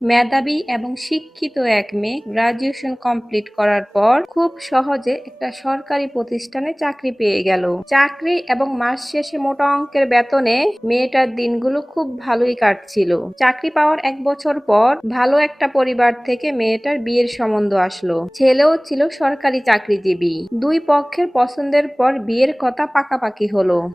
মেধাবী এবং শিক্ষিত এক মেয়ে গ্রাজুয়েশন কমপ্লিট করার পর খুব সহজে একটা সরকারি প্রতিষ্ঠানে চাকরি পেয়ে গেল। চাকরি এবং মাস শেষে মোটা অঙ্কের বেতনে মেয়েটার দিনগুলো খুব ভালোই কাটছিল। চাকরি পাওয়ার এক বছর পর ভালো একটা পরিবার থেকে মেয়েটার বিয়ের সম্বন্ধ আসলো। ছেলেও ছিল সরকারি চাকরিজীবী। দুই পক্ষের পছন্দের পর বিয়ের কথা পাকাপাকি হলো।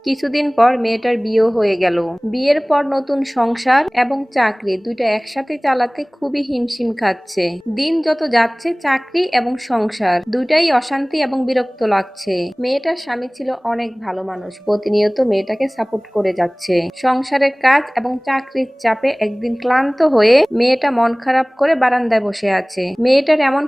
কিছুদিন পর মেয়েটার বিয়েও হয়ে গেল। বিয়ের পর নতুন সংসার এবং চাকরি দুইটা একসাথে চালাতে খুবই হিমশিম খাচ্ছে। দিন যত যাচ্ছে, চাকরি এবং সংসার দুইটাই অশান্তি এবং বিরক্ত লাগছে। মেয়েটার স্বামী ছিল অনেক ভালো মানুষ। প্রতিনিয়ত মেয়েটাকে সাপোর্ট করে যাচ্ছে। সংসারের কাজ এবং চাকরির চাপে একদিন ক্লান্ত হয়ে মেয়েটা মন খারাপ করে বারান্দায় বসে আছে। মেয়েটার এমন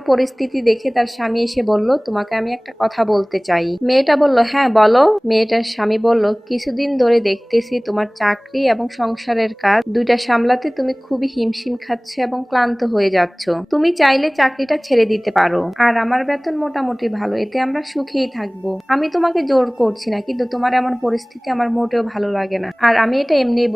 পরিস্থিতি দেখে তার স্বামী এসে বলল, তোমাকে আমি একটা কথা বলতে চাই। মেয়েটা বলল হ্যাঁ বলো। মেয়েটার স্বামী বলল, কিছুদিন ধরে দেখতেছি তোমার চাকরি এবং সংসারের কাজ দুইটা সামলাতে তুমি খুবই হিমশিম খাচ্ছ। এবং ক্লান্ত হয়ে যাচ্ছ। তুমি চাইলে চাকরিটা ছেড়ে দিতে পারো। আর আমার বেতন মোটামুটি ভালো, এতে আমরা সুখেই থাকব। আমি তোমাকে জোর করছি না, কিন্তু তোমার এমন পরিস্থিতি আমার মোটেও ভালো লাগে না। আর আমি এটা এমনিই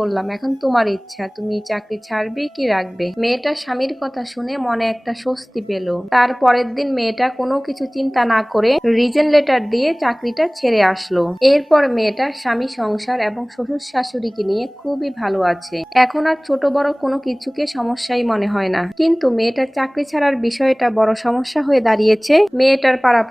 বললাম, এখন তোমার ইচ্ছা, তুমি চাকরি ছাড়বে কি রাখবে? মেয়েটার স্বামীর কথা শুনে মনে একটা স্বস্তি পেল। তার পরের দিন মেয়েটা কোনো কিছু চিন্তা না করে রিজেন লেটার দিয়ে চাকরিটা ছেড়ে আসলো। এরপর মেয়েটা স্বামী সংসার এবং শ্বশুর শাশুড়িকে নিয়ে খুবই ভালো আছে। এখন আর ছোট বড় কোনো কিছুকে সমস্যাই মনে হয় না। কিন্তু মেয়েটার চাকরি ছাড়ার বিষয়টা বড় সমস্যা হয়ে দাঁড়িয়েছে মেয়েটার পাড়া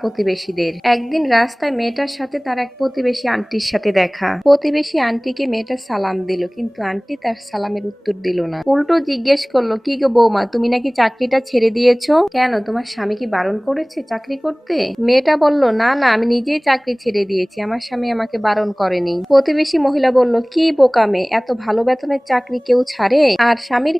প্রতিবেশীদের। একদিন রাস্তায় মেয়েটার সাথে তার এক প্রতিবেশী আন্টির সাথে দেখা। প্রতিবেশী আন্টিকে মেয়েটা সালাম দিল, কিন্তু আন্টি তার সালামের উত্তর দিল না। উল্টো জিজ্ঞেস করল, কি গো বৌমা, তুমি নাকি চাকরিটা ছেড়ে দিয়েছ? কেন, তোমার স্বামী কি বারণ করেছে চাকরি করতে? মেয়েটা বলল, না না, আমি নিজেই চাকরি ছেড়ে দিয়েছি, আমার স্বামী আমাকে বারণ করেনি। প্রতিবেশী মহিলা বলল, কি বোকামে এত ভালো বেতনের চাকরি কেউ ছাড়ে? আর স্বামীর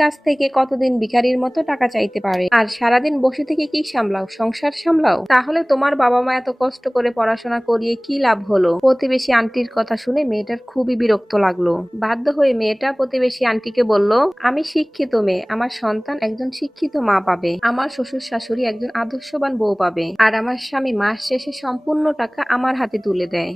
কাছ থেকে কতদিন ভিখারির মতো টাকা চাইতে পারে। আর সারাদিন বসে থেকে কি সামলাও? সংসার সামলাও? তাহলে তোমার বাবা মা এত কষ্ট করে পড়াশোনা করিয়ে কি লাভ হলো? প্রতিবেশী আন্টির কথা শুনে মেয়েটার খুবই বিরক্ত লাগল। বাধ্য হয়ে মেয়েটা প্রতিবেশী আন্টিকে বলল, আমি শিক্ষিত মেয়ে। আমার সন্তান একজন শিক্ষিত মা পাবে। আমার শ্বশুর শাশুড়ি একজন আদর্শবান বউ পাবে। আর আমার স্বামী মাস শেষে সম্পূর্ণ টাকা আমার হাতে তুলে দেয়।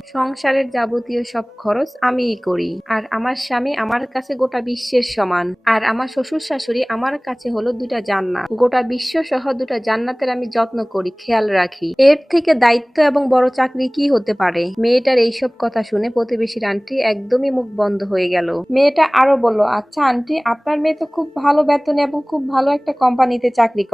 সংসারের যাবতীয় সব খরচ আমিই করি। আর আমার স্বামী আমার কাছে গোটা বিশ্বের সমান। আর আমার শ্বশুর শাশুড়ি আমার কাছে হলো দুটা জান্নাত। গোটা বিশ্ব সহ দুটা জান্নাতের আমি যত্ন করি, খেয়াল রাখি। এর থেকে দায়িত্ব এবং বড় চাকরি কি হতে পারে? মেয়েটার এইসব কথা শুনে প্রতিবেশীর আন্টি একদমই মুখ বন্ধ হয়ে গেল। মেয়েটা আরও বলল আচ্ছা আন্টি, আপনার মেয়ে তো খুব ভালো বেতনে এবং খুব ভালো একটা কোম্পানিতে চাকরি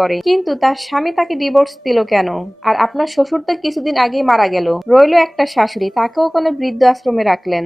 করে। কিন্তু তার স্বামী তাকে ডিভোর্স দিল কেন? আর আপনার শ্বশুর তো কিছুদিন আগেই মারা গেল। রইল একটা শাশুড়ি, তাকেও কোনো বৃদ্ধ আশ্রমে রাখলেন।